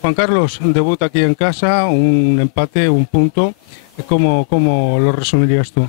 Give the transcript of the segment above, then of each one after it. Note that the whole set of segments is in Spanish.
Juan Carlos, debut aquí en casa, un empate, un punto. ¿Cómo, cómo lo resumirías tú?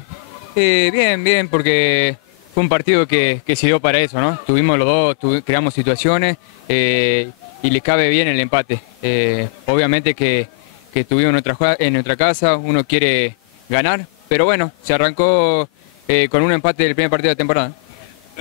Eh, bien, bien, porque fue un partido que, que se dio para eso, ¿no? Tuvimos los dos, creamos situaciones eh, y le cabe bien el empate. Eh, obviamente que, que estuvimos en nuestra, en nuestra casa, uno quiere ganar, pero bueno, se arrancó eh, con un empate del primer partido de la temporada.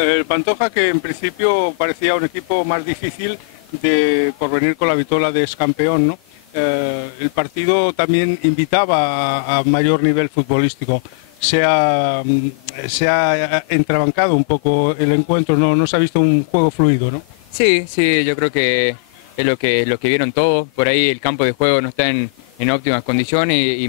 El Pantoja, que en principio parecía un equipo más difícil de, por venir con la vitola de campeón, ¿no? Eh, el partido también invitaba a, a mayor nivel futbolístico. Se ha, mm, se ha entrabancado un poco el encuentro, no, no se ha visto un juego fluido, ¿no? Sí, sí, yo creo que es lo que, lo que vieron todos. Por ahí el campo de juego no está en, en óptimas condiciones y, y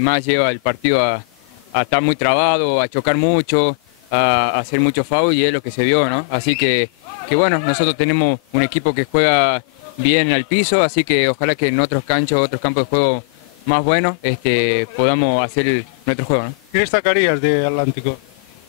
más lleva el partido a, a estar muy trabado, a chocar mucho, a, a hacer mucho foul y es lo que se vio, ¿no? Así que, que bueno, nosotros tenemos un equipo que juega bien al piso, así que ojalá que en otros canchos, otros campos de juego más buenos, este, podamos hacer el- nuestro juego, ¿no? ¿Qué destacarías de Atlántico?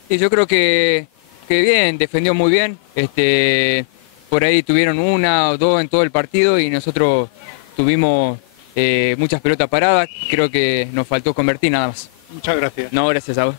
Y yo creo que, que bien, defendió muy bien. Este, por ahí tuvieron una o dos en todo el partido y nosotros tuvimos eh, muchas pelotas paradas. Creo que nos faltó convertir nada más. Muchas gracias. No, gracias a vos.